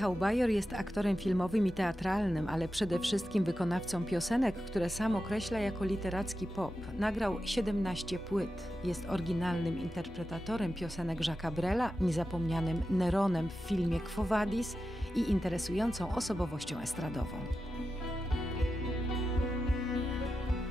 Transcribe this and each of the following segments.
Michał Bajor jest aktorem filmowym i teatralnym, ale przede wszystkim wykonawcą piosenek, które sam określa jako literacki pop. Nagrał 17 płyt. Jest oryginalnym interpretatorem piosenek Jacques'a Brela, niezapomnianym Neronem w filmie Quo Vadis i interesującą osobowością estradową.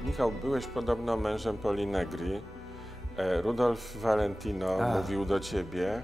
Michał, byłeś podobno mężem Poli Negri. E, Rudolf Valentino A. mówił do ciebie.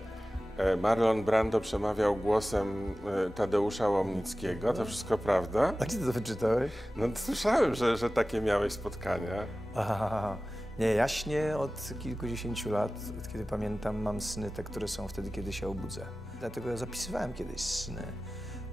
E, Marlon Brando przemawiał głosem e, Tadeusza Łomnickiego. To wszystko prawda? A gdzie ty to wyczytałeś? No słyszałem, że, że takie miałeś spotkania. Aha, nie, ja śnię od kilkudziesięciu lat, od kiedy pamiętam, mam sny te, które są wtedy, kiedy się obudzę. Dlatego ja zapisywałem kiedyś sny.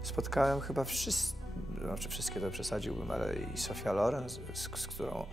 Spotkałem chyba wszyscy, znaczy wszystkie to przesadziłbym, ale i Sofia Loren, z, z, którą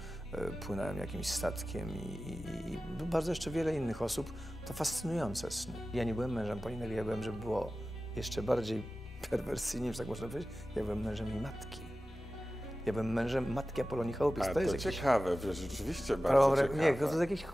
płynąłem jakimś statkiem i, i, i bardzo jeszcze wiele innych osób. To fascynujące sny. Ja nie byłem mężem Polinek, ja byłem, żeby było jeszcze bardziej perwersyjnie, że tak można powiedzieć, ja byłem mężem jej matki. Ja byłem mężem matki Apolonii Chałupiec. A to to jest jakieś ciekawe, wiesz, rzeczywiście Prawo, bardzo rę- ciekawe. nie, to jest jakieś.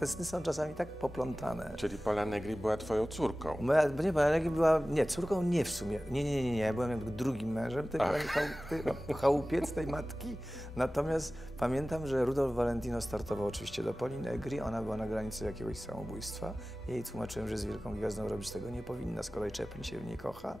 Te sny są czasami tak poplątane. Czyli Pola Negri była twoją córką. Moja, bo nie, bo Elegi była, nie, córką nie w sumie. Nie, nie, nie, nie, ja byłem jakby drugim mężem tej, chał, tej no, chałupiec, tej matki. Natomiast pamiętam, że Rudolf Valentino startował oczywiście do Poli Negri, ona była na granicy jakiegoś samobójstwa. Jej tłumaczyłem, że z wielką gwiazdą robić tego nie powinna, skoro i Chaplin się w niej kocha.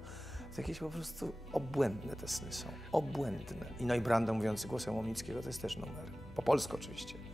To jakieś po prostu obłędne te sny są. Obłędne. I no i Brando mówiący głosem Łomnickiego to jest też numer. Po polsku oczywiście.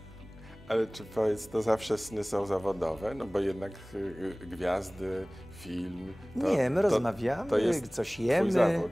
Ale czy powiedz, to zawsze sny są zawodowe? No bo jednak y, y, gwiazdy, film. To, nie, my to, rozmawiamy, to jest coś jemy. zawód.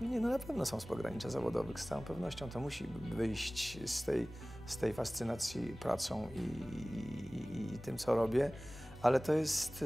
Nie, no na pewno są z pogranicza zawodowych, z całą pewnością. To musi wyjść z tej, z tej fascynacji pracą i, i, i tym, co robię. Ale to jest,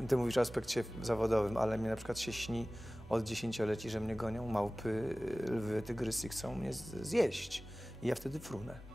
yy, ty mówisz o aspekcie zawodowym, ale mnie na przykład się śni od dziesięcioleci, że mnie gonią małpy, lwy, tygrysy, chcą mnie zjeść. I ja wtedy frunę.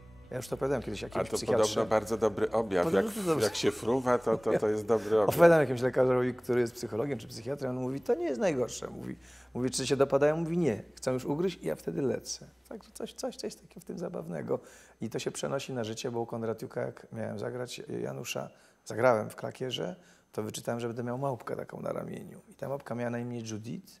Ja już to opowiadałem kiedyś A to psychiatrze. podobno bardzo dobry objaw. Podobno Jak, jak się fruwa, to, to, to jest dobry objaw. Opowiadam jakimś lekarzowi, który jest psychologiem czy psychiatrą, on mówi, to nie jest najgorsze. Mówi, mówi czy się dopadają? Mówi, nie, chcą już ugryźć i ja wtedy lecę. Także coś, coś, coś takiego w tym zabawnego. I to się przenosi na życie, bo u Kondratiuka, jak miałem zagrać Janusza, zagrałem w klakierze, to wyczytałem, że będę miał małpkę taką na ramieniu. I ta małpka miała na imię Judith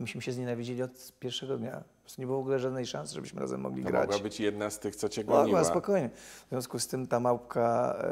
i myśmy się znienawidzili od pierwszego dnia. Prostu nie było w ogóle żadnej szansy, żebyśmy razem mogli To grać. mogła być jedna z tych, co cię Mogła, goniła. spokojnie. W związku z tym ta małpka e,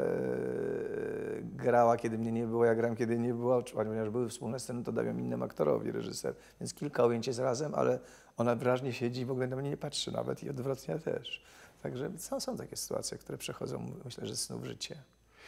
grała, kiedy mnie nie było, ja grałem, kiedy nie było, ponieważ były wspólne sceny, to dałem innym aktorowi, reżyser. Więc kilka ujęć jest razem, ale ona wyraźnie siedzi i w ogóle na mnie nie patrzy nawet i odwrotnie też. Także są, są takie sytuacje, które przechodzą, myślę, że z snu w życie.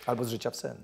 Albo z życia w sen.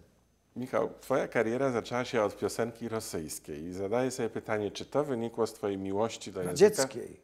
Michał, twoja kariera zaczęła się od piosenki rosyjskiej i zadaję sobie pytanie, czy to wynikło z twojej miłości do języka Radzieckiej.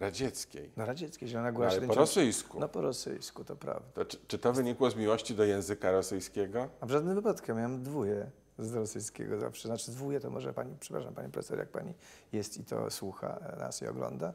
Radzieckiej? No radzieckiej, Zielona No, Góra ale po 70. rosyjsku. No po rosyjsku, to prawda. To, czy, czy to wynikło z miłości do języka rosyjskiego? A w żadnym wypadku miałem dwóje z rosyjskiego zawsze. Znaczy dwóje to może pani, przepraszam pani profesor, jak pani jest i to słucha nas i ogląda.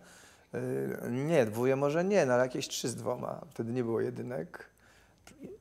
Yy, Nie, dwóje może nie, no ale jakieś trzy z dwoma. Wtedy nie było jedynek.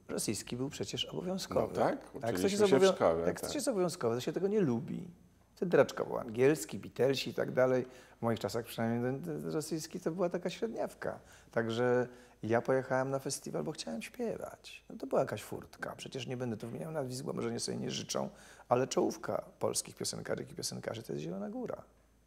Rosyjski był przecież obowiązkowy. No tak, coś uczyliśmy jest, się obowią- szkole, jak tak. jest obowiązkowe, to się tego nie lubi. Wtedy raczkował angielski, Beatlesi i tak dalej. W moich czasach przynajmniej rosyjski to była taka średniawka. Także ja pojechałem na festiwal, bo chciałem śpiewać. No to była jakaś furtka. Przecież nie będę tu wymieniał nazwisk, bo może nie sobie nie życzą, ale czołówka polskich piosenkarek i piosenkarzy to jest Zielona Góra.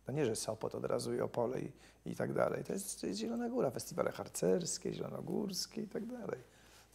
To nie, że Sopot od razu i Opole i, i tak dalej. To jest, to jest Zielona Góra, festiwale harcerskie, zielonogórskie i tak dalej.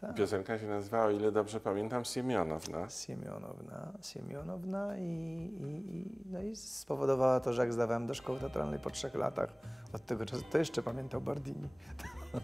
Tak. Piosenka się nazywała, o ile dobrze pamiętam, Siemionowna. Siemionowna, Siemionowna i, i, i, no i spowodowała to, że jak zdawałem do szkoły teatralnej po trzech latach, od tego czasu to jeszcze pamiętał Bardini,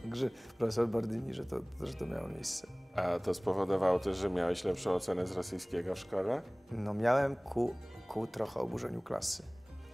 także profesor Bardini, że to, że to miało miejsce. A to spowodowało też, że miałeś lepszą ocenę z rosyjskiego w szkole? No miałem ku, ku trochę oburzeniu klasy,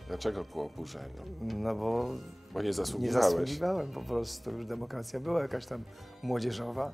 Dlaczego ku oburzeniu? no bo Bo nie nie zasługiwałeś. zasługiwałem po prostu, już demokracja była jakaś tam młodzieżowa,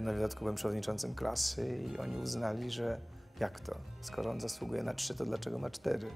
no w dodatku byłem przewodniczącym klasy i oni uznali, że jak to, skoro on zasługuje na trzy, to dlaczego ma cztery?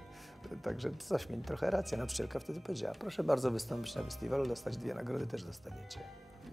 Także coś mieli trochę rację. Nauczycielka wtedy powiedziała, proszę bardzo wystąpić na festiwalu, dostać dwie nagrody też dostaniecie.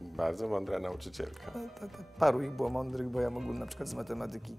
Bardzo mądra nauczycielka. No, paru ich było mądrych, bo ja mogłem na przykład z matematyki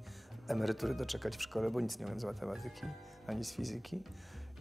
emerytury doczekać w szkole, bo nic nie umiem z matematyki ani z fizyki.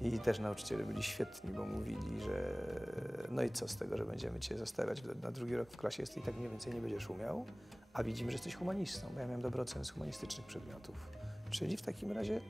I też nauczyciele byli świetni, bo mówili, że no i co z tego, że będziemy cię zostawiać na drugi rok w klasie, jest i tak mniej więcej nie będziesz umiał, a widzimy, że jesteś humanistą, bo ja miałem dobre oceny z humanistycznych przedmiotów. Czyli w takim razie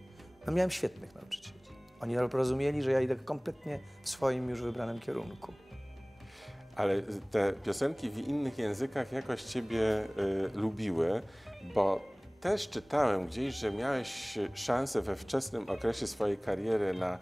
no miałem świetnych nauczycieli. Oni rozumieli, że ja idę kompletnie w swoim już wybranym kierunku. Ale te piosenki w innych językach jakoś Ciebie y, lubiły, bo też czytałem gdzieś, że miałeś szansę we wczesnym okresie swojej kariery na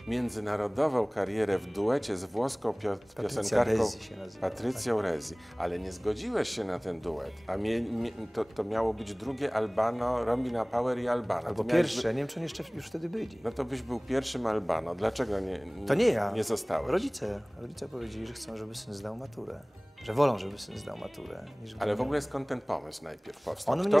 międzynarodową karierę w duecie z włoską pio piosenkarką Rezi nazywa. tak. Patrycją Rezi, ale nie zgodziłeś się na ten duet, a mie, mie, to, to miało być drugie Albano, Romina Power i Albano. Albo pierwsze, nie wiem, czy oni jeszcze już wtedy byli. No to byś był pierwszym Albano. Dlaczego nie, To nie ja. nie zostałeś? Rodzice, rodzice powiedzieli, że chcą, żeby syn zdał maturę. Że wolą, żeby syn zdał maturę. Ale w ogóle skąd ten pomysł najpierw powstał? On Kto mnie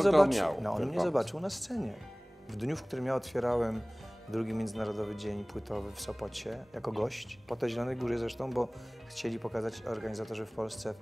zobaczył, miał? no, on mnie pomysł? zobaczył na scenie. W dniu, w którym ja otwierałem drugi Międzynarodowy Dzień Płytowy w Sopocie jako gość, po tej Zielonej Górze zresztą, bo chcieli pokazać organizatorzy w Polsce,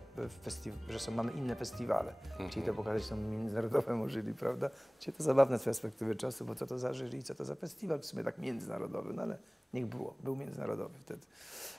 że są, mamy inne festiwale. Mhm. Chcieli to pokazać, są międzynarodowe jury, prawda? Dzisiaj to zabawne z perspektywy czasu, bo co to za jury i co to za festiwal, w sumie tak międzynarodowy, no ale niech było, był międzynarodowy wtedy.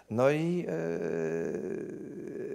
No i e,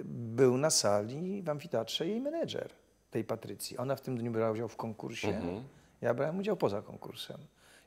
był na sali w amfiteatrze jej menedżer, tej Patrycji. Ona w tym dniu brała udział w konkursie. Mhm. Ja brałem udział poza konkursem.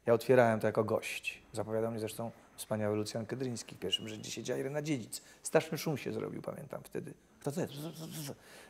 Ja otwierałem to jako gość. Zapowiadał mnie zresztą wspaniały Lucjan Kedryński w pierwszym rzędzie siedziała Irena Dziedzic. Straszny szum się zrobił, pamiętam wtedy. Kto to jest?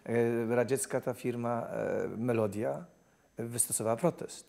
E, Radziecka ta firma e, Melodia e, wystosowała protest.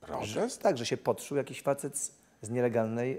Protest? Tak, że się podszył jakiś facet z, z nielegalnej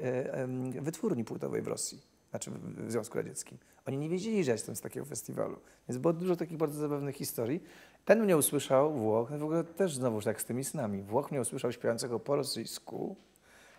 wytwórni płytowej w Rosji, znaczy w, w Związku Radzieckim. Oni nie wiedzieli, że ja jestem z takiego festiwalu. Więc było dużo takich bardzo zabawnych historii. Ten mnie usłyszał, Włoch, w ogóle też znowu tak z tymi snami. Włoch mnie usłyszał śpiewającego po rosyjsku.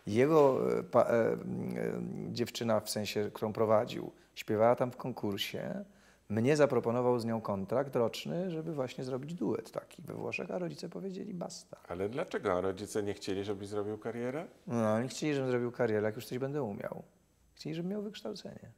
Jego e, pa, e, e, dziewczyna, w sensie, którą prowadził, śpiewała tam w konkursie. Mnie zaproponował z nią kontrakt roczny, żeby właśnie zrobić duet taki we Włoszech, a rodzice powiedzieli basta. Ale dlaczego rodzice nie chcieli, żebyś zrobił karierę? No, oni chcieli, żebym zrobił karierę, jak już coś będę umiał. Chcieli, żebym miał wykształcenie.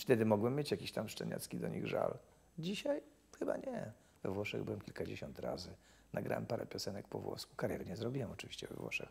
Wtedy mogłem mieć jakiś tam szczeniacki do nich żal. Dzisiaj chyba nie. We Włoszech byłem kilkadziesiąt razy. Nagrałem parę piosenek po włosku. Kariery nie zrobiłem oczywiście we Włoszech,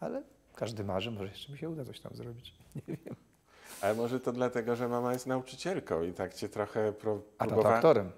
ale każdy marzy, może jeszcze mi się uda coś tam zrobić. Nie wiem. Ale może to dlatego, że mama jest nauczycielką i tak cię trochę pro, A tata próbowała- aktorem.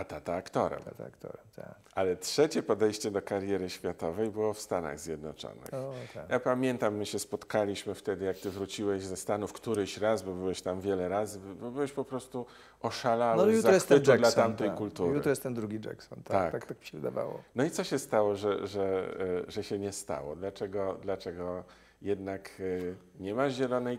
A tata aktorem. Tata aktorem, tak. Ale trzecie podejście do kariery światowej było w Stanach Zjednoczonych. O, tak. Ja pamiętam, my się spotkaliśmy wtedy, jak ty wróciłeś ze Stanów któryś raz, bo byłeś tam wiele razy, bo byłeś po prostu oszalały No jutro jest ten zachwytu dla Jackson. tamtej tak. kultury. Jutro jest ten drugi Jackson, tak. Tak. Tak, tak, mi się wydawało. No i co się stało, że, że, e, że się nie stało? Dlaczego, dlaczego jednak e, nie masz zielonej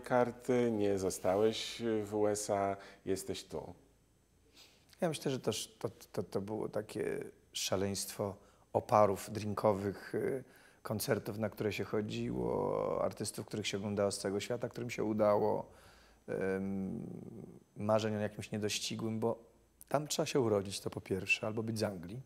karty, nie zostałeś w USA, jesteś tu? Ja myślę, że to, to, to, to było takie szaleństwo oparów drinkowych, y, koncertów, na które się chodziło, artystów, których się oglądało z całego świata, którym się udało, marzeń o jakimś niedościgłym, bo tam trzeba się urodzić, to po pierwsze, albo być z Anglii,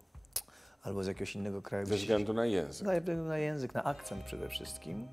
albo z jakiegoś innego kraju. Ze względu na język. no, ze względu na język, na akcent przede wszystkim.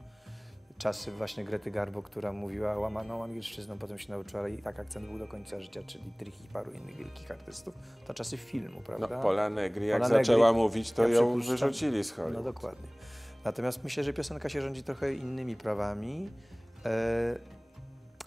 Czasy właśnie Grety Garbo, która mówiła łamaną angielszczyzną, potem się nauczyła i tak akcent był do końca życia, czyli Trych i paru innych wielkich artystów. To czasy filmu, No, prawda? Pola Negri, jak Pola Negri, zaczęła mówić, to ja ją wyrzucili z No Hollywood. dokładnie. Natomiast myślę, że piosenka się rządzi trochę innymi prawami. E,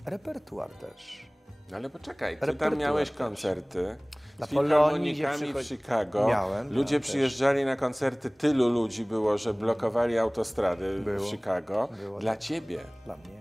repertuar też. No ale poczekaj, ty tam miałeś koncerty Na z Polonii, gdzie w Chicago. Miałem, Ludzie miałem też. przyjeżdżali na koncerty, tylu ludzi było, że blokowali autostrady w Było. Chicago. Było Dla ciebie. Dla mnie.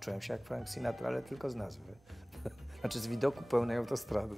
Czułem się jak Frank Sinatra, ale tylko z nazwy. Znaczy z widoku pełnej autostrady.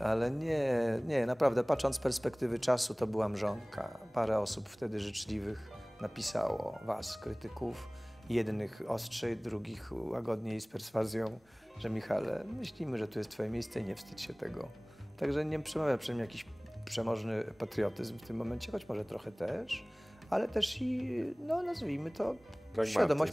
Ale nie, nie, naprawdę, patrząc z perspektywy czasu, to była mrzonka. Parę osób wtedy życzliwych napisało was, krytyków, jednych ostrzej, drugich łagodniej z perswazją, że Michale, myślimy, że tu jest twoje miejsce i nie wstydź się tego. Także nie przemawia przy mnie jakiś przemożny patriotyzm w tym momencie, choć może trochę też, ale też i, no nazwijmy to, Pragmatyzm. świadomość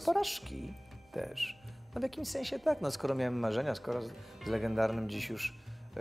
porażki też. No w jakimś sensie tak, no skoro miałem marzenia, skoro z, z legendarnym dziś już e,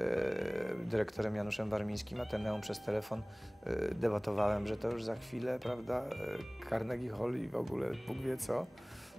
dyrektorem Januszem Warmińskim, Ateneum przez telefon e, debatowałem, że to już za chwilę, prawda, e, Carnegie Hall i w ogóle Bóg wie co.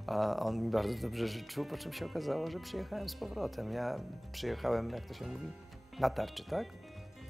A on mi bardzo dobrze życzył, po czym się okazało, że przyjechałem z powrotem. Ja przyjechałem, jak to się mówi, na tarczy, tak?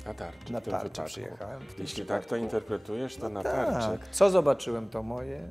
Na tarczy Na tarczy przyjechałem. Jeśli tak to interpretujesz, to na tak. tarczy. Co zobaczyłem, to moje.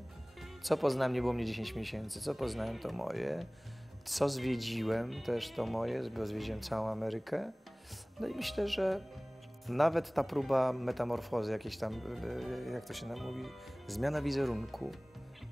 Co poznałem, nie było mnie 10 miesięcy. Co poznałem, to moje. Co zwiedziłem, też to moje, bo zwiedziłem całą Amerykę. No i myślę, że nawet ta próba metamorfozy, jakiejś tam, e, jak to się nam mówi, zmiana wizerunku,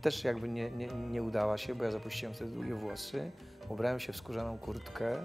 też jakby nie, nie, nie udała się, bo ja zapuściłem wtedy długie włosy, ubrałem się w skórzaną kurtkę,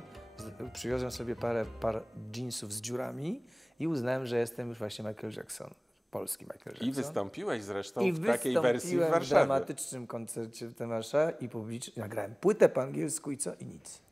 przywiozłem sobie parę par jeansów z dziurami i uznałem, że jestem już właśnie Michael Jackson, polski Michael Jackson. I wystąpiłeś zresztą I w takiej wersji w wystąpiłem w Warszawie. dramatycznym koncercie w tym Warszawie i publicznie nagrałem płytę po angielsku i co? I nic.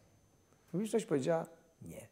Publiczność powiedziała nie.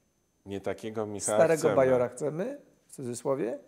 Nie takiego Michała Starego chcemy. bajora chcemy, w cudzysłowie.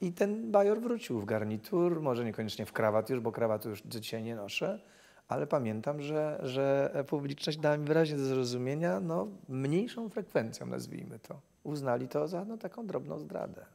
I ten bajor wrócił w garnitur, może niekoniecznie w krawat już, bo krawatu już dzisiaj nie noszę, ale pamiętam, że, że publiczność dała mi wyraźnie do zrozumienia no, mniejszą frekwencją, nazwijmy to. Uznali to za no, taką drobną zdradę.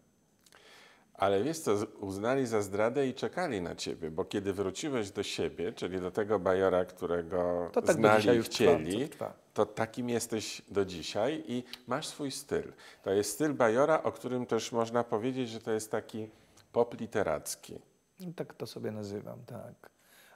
Ale wiesz co, uznali za zdradę i czekali na ciebie, bo kiedy wróciłeś do siebie, czyli do tego bajora, którego To tak znali i trwa, chcieli, to trwa. to takim jesteś do dzisiaj i masz swój styl. To jest styl bajora, o którym też można powiedzieć, że to jest taki pop literacki. No, Tak to sobie nazywam, tak.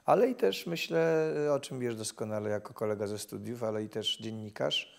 Ale i też myślę, o czym wiesz doskonale jako kolega ze studiów, ale i też dziennikarz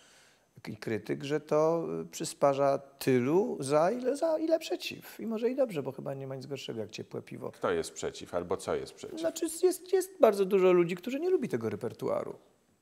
i krytyk, że to y, przysparza tylu za ile, za ile przeciw. I może i dobrze, bo chyba nie ma nic gorszego jak ciepłe piwo. Kto jest przeciw albo co jest przeciw? Znaczy jest, jest bardzo dużo ludzi, którzy nie lubi tego repertuaru.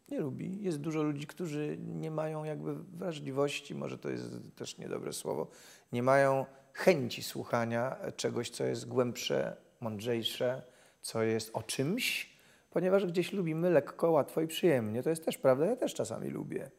Nie lubi. Jest dużo ludzi, którzy nie mają jakby wrażliwości, może to jest też niedobre słowo, nie mają chęci słuchania czegoś, co jest głębsze, mądrzejsze, co jest o czymś, ponieważ gdzieś lubimy lekko, łatwo i przyjemnie. To jest też prawda, ja też czasami lubię.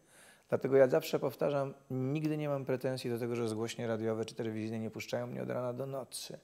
Dlatego ja zawsze powtarzam, nigdy nie mam pretensji do tego, że zgłośnie radiowe czy telewizyjne nie puszczają mnie od rana do nocy.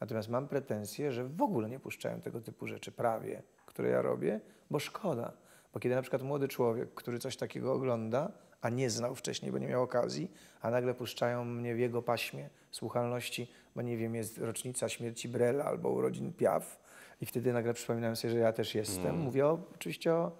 Natomiast mam pretensje, że w ogóle nie puszczają tego typu rzeczy prawie, które ja robię, bo szkoda. Bo kiedy na przykład młody człowiek, który coś takiego ogląda, a nie znał wcześniej, bo nie miał okazji, a nagle puszczają mnie w jego paśmie słuchalności, bo nie wiem, jest rocznica śmierci Brela albo urodzin Piaf i wtedy nagle przypominałem sobie, że ja też jestem. Mówię o, oczywiście o,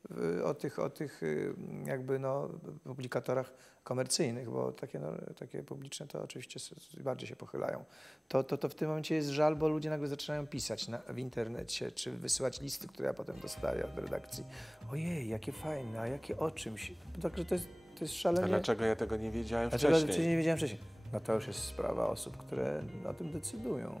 o tych, o tych y, jakby no, publikatorach komercyjnych, bo takie, no, takie publiczne to oczywiście bardziej się pochylają. To, to, to w tym momencie jest żal, bo ludzie nagle zaczynają pisać na, w internecie, czy wysyłać listy, które ja potem dostaję od redakcji. Ojej, jakie fajne, a jakie o czymś. Także to jest, to jest A szalenie... dlaczego ja tego nie wiedziałem Dlaczego wcześniej? wcześniej nie wiedziałem wcześniej? No to już jest sprawa osób, które o tym decydują.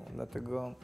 Dlatego,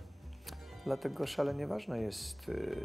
dlatego szalenie ważne jest, y,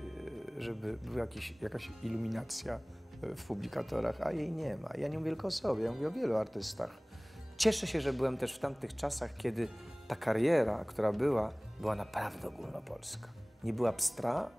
żeby była jakiś, jakaś iluminacja y, w publikatorach, a jej nie ma. Ja nie mówię tylko o sobie, ja mówię o wielu artystach. Cieszę się, że byłem też w tamtych czasach, kiedy ta kariera, która była, była naprawdę ogólnopolska. Nie była pstra,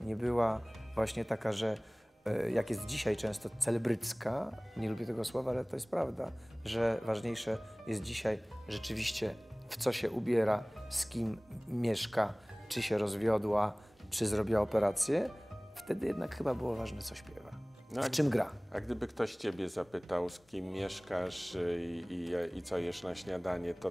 nie była właśnie taka, że e, jak jest dzisiaj często celebrycka, nie lubię tego słowa, ale to jest prawda, że ważniejsze jest dzisiaj rzeczywiście w co się ubiera, z kim mieszka, czy się rozwiodła, czy zrobiła operację. Wtedy jednak chyba było ważne, co śpiewa, No, w czym gra. A gdyby ktoś ciebie zapytał, z kim mieszkasz y, i, i, i co jesz na śniadanie, to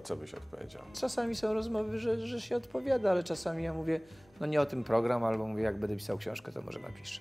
co byś odpowiedział? Czasami są rozmowy, że, że się odpowiada, ale czasami ja mówię, no nie o tym program, albo mówię, jak będę pisał książkę, to może napiszę.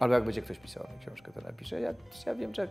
Albo jak będzie ktoś pisał książkę, to napiszę. Ja, ja wiem, że jak,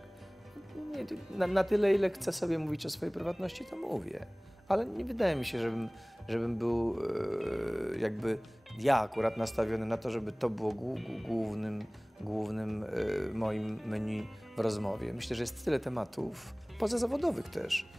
nie, na, na tyle, ile chcę sobie mówić o swojej prywatności, to mówię. Ale nie wydaje mi się, żebym, żebym był e, jakby ja akurat nastawiony na to, żeby to było głó- głó- głównym, głównym e, moim menu w rozmowie. Myślę, że jest tyle tematów, pozazawodowych też.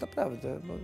Naprawdę, bo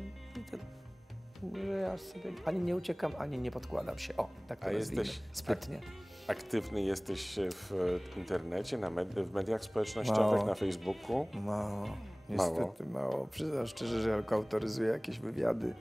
ja sobie ani nie uciekam, ani nie podkładam się. O, tak to jesteś- sprytnie. Aktywny jesteś w internecie, na med- w mediach społecznościowych, Mało. na Facebooku? Mało, Mało. niestety mało. Przyznam szczerze, że jako autoryzuję jakieś wywiady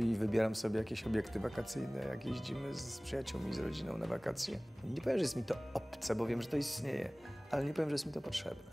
i wybieram sobie jakieś obiekty wakacyjne, jak jeździmy z przyjaciółmi, z rodziną na wakacje. Nie powiem, że jest mi to obce, bo wiem, że to istnieje, ale nie powiem, że jest mi to potrzebne.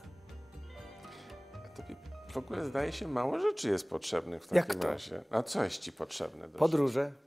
A Tobie w ogóle zdaje się mało rzeczy jest potrzebnych w Jak takim to? razie. A co jest ci potrzebne? Do Podróże. życia?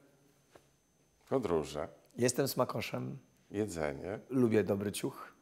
Podróże, Jestem smakoszem, jedzenie, lubię dobry ciuch.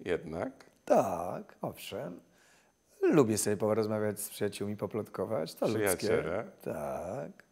jednak. Tak, owszem. Lubię sobie porozmawiać z przyjaciółmi, poplotkować. To ludzkie. Tak.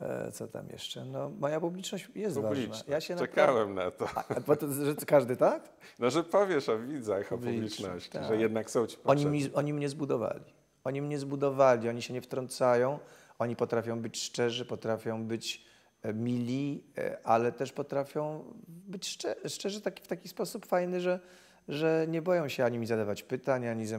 E, co tam jeszcze? No, moja publiczność jest Publiczne. ważna. Ja się Czekałem na to. A, bo to, że każdy tak? No, że powiesz o widzach, o publiczności, tak. że jednak są ci Oni, mi, oni mnie zbudowali. Oni mnie zbudowali, oni się nie wtrącają, oni potrafią być szczerzy, potrafią być e, mili, e, ale też potrafią być szcze, szczerzy taki, w taki sposób fajny, że, że nie boją się ani mi zadawać pytań, ani ze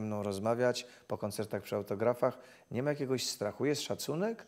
mną rozmawiać po koncertach, przy autografach. Nie ma jakiegoś strachu, jest szacunek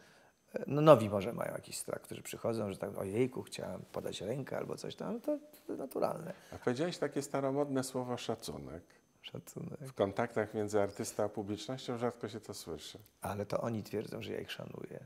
No nowi może mają jakiś strach, którzy przychodzą, że tak ojejku, chciałem podać rękę albo coś tam, to, to naturalne. A powiedziałeś takie staromodne słowo szacunek. Szacunek. W kontaktach między artystą a publicznością rzadko się to słyszy. Ale to oni twierdzą, że ja ich szanuję.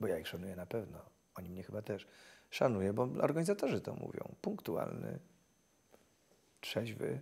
Bo ja ich szanuję na pewno. Oni mnie chyba też. Szanuję, bo organizatorzy to mówią. Punktualny, trzeźwy,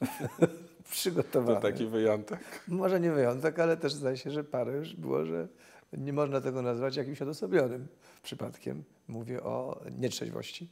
przygotowany. To taki wyjątek. Może nie wyjątek, ale też zdaje się, że parę już było, że nie można tego nazwać jakimś odosobionym przypadkiem. Mówię o nietrzeźwości.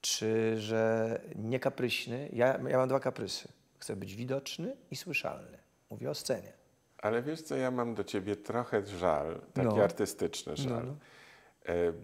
Czy że niekapryśny. Ja, ja mam dwa kaprysy. Chcę być widoczny i słyszalny. Mówię o scenie. Ale wiesz co, ja mam do ciebie trochę żal, taki No. artystyczny żal. No, no.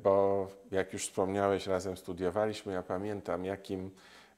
Bo jak już wspomniałeś, razem studiowaliśmy, ja pamiętam, jakim,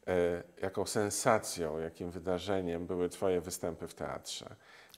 e, jaką sensacją, jakim wydarzeniem były Twoje występy w teatrze.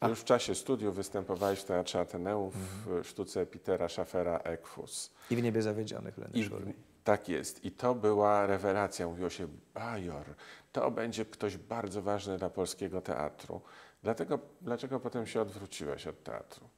Już w czasie studiów występowałeś w Teatrze Ateneum w sztuce Petera Schaffera Ekwus. I w niebie zawiedzionych Leny tak jest. I to była rewelacja. Mówiło się, Bajor, to będzie ktoś bardzo ważny dla polskiego teatru. Dlatego, dlaczego potem się odwróciłeś od teatru?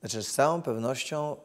Znaczy, z całą pewnością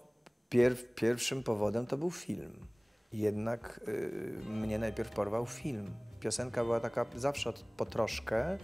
pierw, pierwszym powodem to był film. Jednak y, mnie najpierw porwał film. Piosenka była taka zawsze od, po troszkę,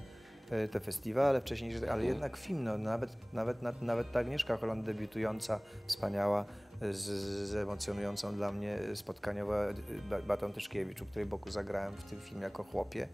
te festiwale wcześniej, ale Mhm. jednak film, no, nawet, nawet, na- nawet ta Agnieszka Holland debiutująca, wspaniała, z, z emocjonującą dla mnie spotkaniowa Ba- Batą Tyszkiewicz, u której boku zagrałem w tym filmie jako chłopie,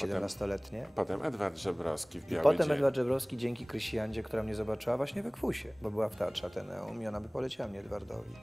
potem- 17-letnie. Potem Edward Żebrowski w I Biały potem Dzień. Edward Żebrowski dzięki Krysiandzie, która mnie zobaczyła właśnie we Kwusie, bo była w Teatrze Ateneum i ona by poleciała mnie Edwardowi.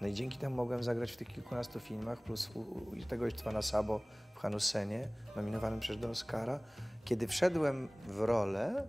No i dzięki temu mogłem zagrać w tych kilkunastu filmach, plus u, u, i tego Istwana Sabo w Hanusenie, nominowanym przecież do Oscara. Kiedy wszedłem w rolę,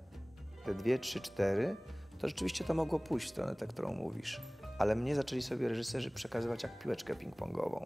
te dwie, trzy, cztery, to rzeczywiście to mogło pójść w stronę tę, którą mówisz. Ale mnie zaczęli sobie reżyserzy przekazywać jak piłeczkę ping-pongową.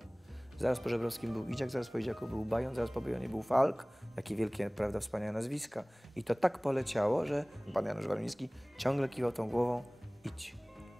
Zaraz po Żebrowskim był Idziak, zaraz po Idziaku był Bajon, zaraz po Bajonie był Falk. Jakie wielkie, prawda, wspaniałe nazwiska. I to tak poleciało, że pan Janusz Warmiński ciągle kiwał tą głową idź,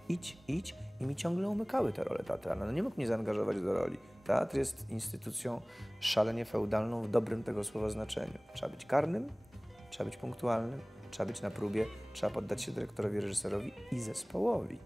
idź, idź i mi ciągle umykały te role teatralne. No nie mógł mnie zaangażować do roli. Teatr jest instytucją szalenie feudalną w dobrym tego słowa znaczeniu. Trzeba być karnym, trzeba być punktualnym, trzeba być na próbie, trzeba poddać się dyrektorowi, reżyserowi i zespołowi.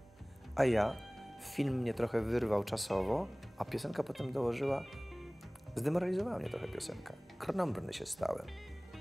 A ja, film mnie trochę wyrwał czasowo, a piosenka potem dołożyła, zdemoralizowała mnie trochę piosenka. Krnąbrny się stałem,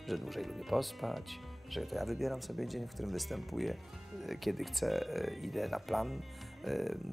że dłużej lubię pospać, że to ja wybieram sobie dzień, w którym występuję, kiedy chcę, y, idę na plan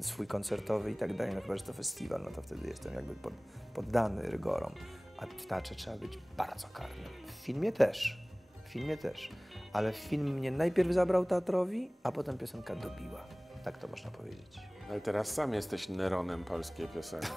swój koncertowy i tak dalej, no chyba, że to festiwal, no to wtedy jestem jakby pod, poddany rygorom. A w teatrze trzeba być bardzo karnym. W filmie też, w filmie też. Ale film mnie najpierw zabrał teatrowi, a potem piosenka dobiła. Tak to można powiedzieć. Ale teraz sam jesteś Neronem polskiej piosenki.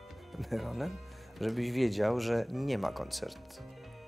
Neronem, żebyś wiedział, że nie ma koncertu,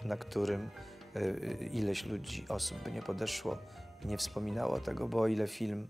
na którym y, y, ileś ludzi, osób by nie podeszło i nie wspominało tego, bo o ile film,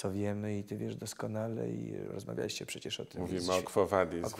co wiemy i ty wiesz doskonale i rozmawialiście przecież o tym. Mówimy jest o Quo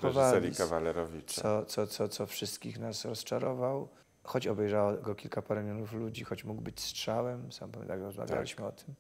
reżyserii Kawalerowicza. co, co, co, co wszystkich nas rozczarował. Choć obejrzało go kilka parę milionów ludzi, choć mógł być strzałem, sam pamiętam, jak rozmawialiśmy o tym.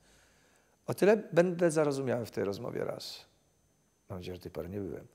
O tyle będę zarozumiały w tej rozmowie raz. Mam nadzieję, że do tej pory nie byłem.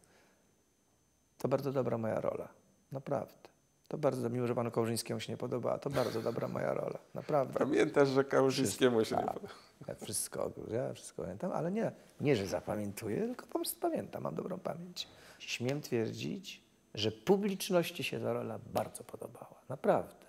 To bardzo dobra moja rola. Naprawdę. To bardzo, mimo że panu Kołżyńskiemu się nie podoba, to bardzo dobra moja rola. Naprawdę. Pamiętasz, że Kałużyńskiemu się nie podoba. Ja wszystko, ja wszystko pamiętam, ale nie, nie, że zapamiętuję, tylko po prostu pamiętam, mam dobrą pamięć. Śmiem twierdzić, że publiczności się ta rola bardzo podobała. Naprawdę.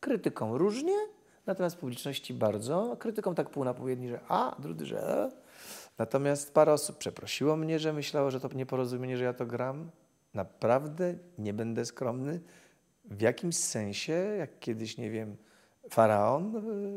Krytykom różnie, natomiast publiczności bardzo. Krytykom tak pół na pół jedni, że a, drudzy, że e. Natomiast parę osób przeprosiło mnie, że myślało, że to nieporozumienie, że ja to gram. Naprawdę nie będę skromny. W jakimś sensie, jak kiedyś, nie wiem, faraon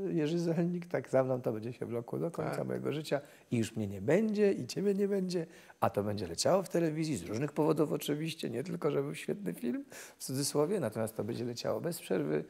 y, Jerzy Zelnik, tak za mną to będzie się wlokło do końca Tak. mojego życia i już mnie nie będzie i ciebie nie będzie, a to będzie leciało w telewizji z różnych powodów oczywiście, nie tylko, że był świetny film, w cudzysłowie, natomiast to będzie leciało bez przerwy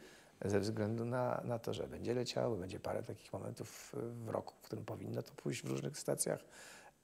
ze względu na, na to, że będzie leciało, będzie parę takich momentów w roku, w którym powinno to pójść w różnych stacjach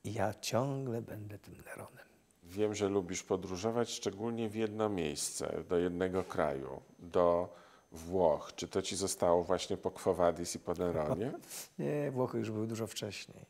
i ja ciągle będę tym Neronem. Wiem, że lubisz podróżować, szczególnie w jedno miejsce, do jednego kraju, do Włoch. Czy to ci zostało właśnie po Quo Vadis i po Neronie? Nie, Włochy już były dużo wcześniej.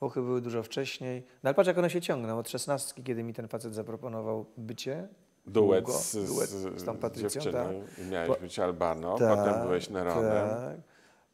Włochy były dużo wcześniej. No ale patrz, jak one się ciągną. Od szesnastki, kiedy mi ten facet zaproponował bycie. Duet, długo, z, duet z, tą Patrycją. I Miałeś Po- być Albano, Tak, potem byłeś Neronem. Tak.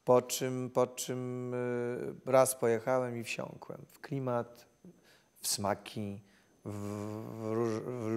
Po czym, po czym y, raz pojechałem i wsiąkłem w klimat, w smaki, w,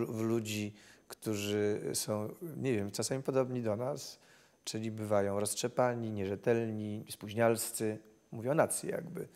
w, w, ludzi, którzy są, nie wiem, czasami podobni do nas, czyli bywają roztrzepani, nierzetelni, spóźnialscy, mówię o nacji jakby,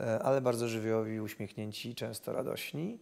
e, ale bardzo żywiołowi, uśmiechnięci, często radośni.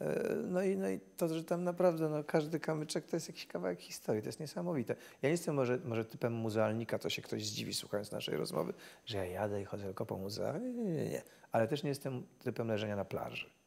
E, No i, no i to, że tam naprawdę no, każdy kamyczek to jest jakiś kawałek historii, to jest niesamowite. Ja nie jestem może, może typem muzealnika, to się ktoś zdziwi słuchając naszej rozmowy, że ja jadę i chodzę tylko po muzeach. Nie, nie, nie. Ale też nie jestem typem leżenia na plaży.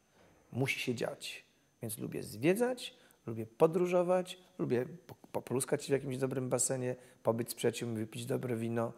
Musi się dziać, więc lubię zwiedzać, lubię podróżować, lubię po- popluskać w jakimś dobrym basenie, pobyć z przyjaciółmi, wypić dobre wino,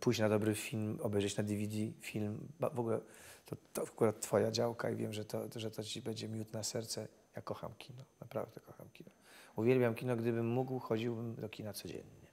pójść na dobry film, obejrzeć na DVD film. W ogóle to, to akurat twoja działka i wiem, że to, że to ci będzie miód na serce. Ja kocham kino, naprawdę kocham kino. Uwielbiam kino, gdybym mógł, chodziłbym do kina codziennie.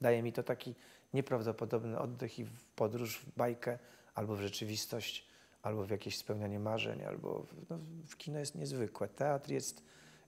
Daje mi to taki nieprawdopodobny oddech i w podróż, w bajkę, albo w rzeczywistość, albo w jakieś spełnianie marzeń, albo w, no, w kino jest niezwykłe. Teatr jest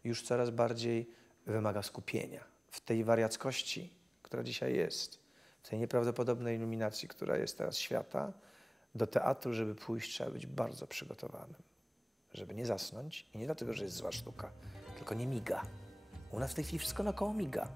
już coraz bardziej wymaga skupienia. W tej wariackości, która dzisiaj jest, w tej nieprawdopodobnej iluminacji, która jest teraz świata, do teatru, żeby pójść, trzeba być bardzo przygotowanym. Żeby nie zasnąć i nie dlatego, że jest zła sztuka, tylko nie miga. U nas w tej chwili wszystko naokoło miga.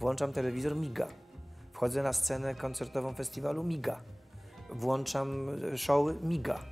Włączam telewizor, miga. Wchodzę na scenę koncertową festiwalu, miga. Włączam e, showy, miga.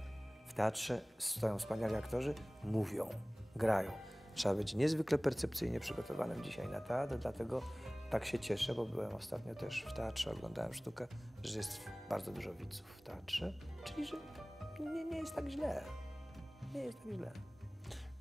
Teatrze stoją wspaniali aktorzy, mówią, grają. Trzeba być niezwykle percepcyjnie przygotowanym dzisiaj na teatr, dlatego tak się cieszę, bo byłem ostatnio też w teatrze, oglądałem sztukę, że jest bardzo dużo widzów w teatrze, czyli że nie, nie jest tak źle. Nie jest tak źle.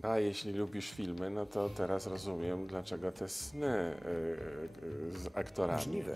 No, a jeśli lubisz filmy, no to teraz rozumiem, dlaczego te sny y, y, z aktorami. Możliwe.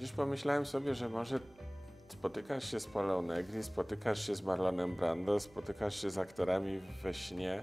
Dziś pomyślałem sobie, że może spotykasz się z Polą Negri, spotykasz się z Marlonem Brando, spotykasz się z aktorami we śnie.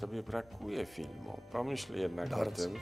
Tobie brakuje filmu. Pomyśl jednak Bardzo. o tym,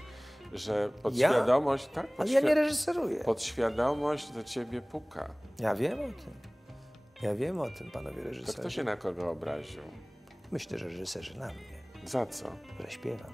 że Ja? podświadomość, tak, Ale ja nie podświ- reżyseruję. podświadomość do ciebie puka. Ja wiem o tym. Ja wiem o tym, panowie To reżyserzy. kto się na kogo obraził? Myślę, że reżyserzy na mnie, Za co? że śpiewam.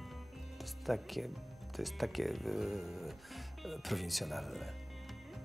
To jest takie, to jest takie yy, prowincjonalne.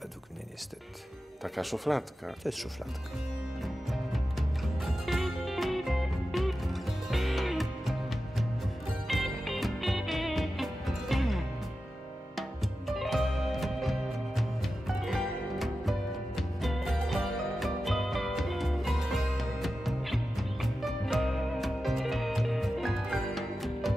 Według mnie niestety. Taka szufladka. To jest szufladka.